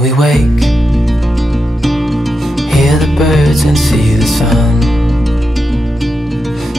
we wake, hear the birds and see the sun.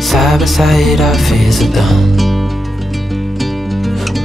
Side by side, our fears are done.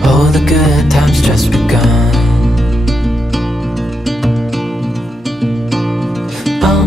All the good times just begun. Oh,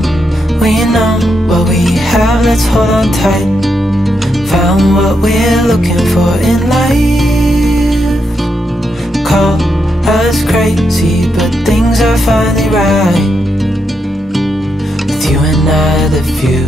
we know what we have, let's hold on tight. Found what we're looking for in life. Call us crazy, finally right. With you and I, the is.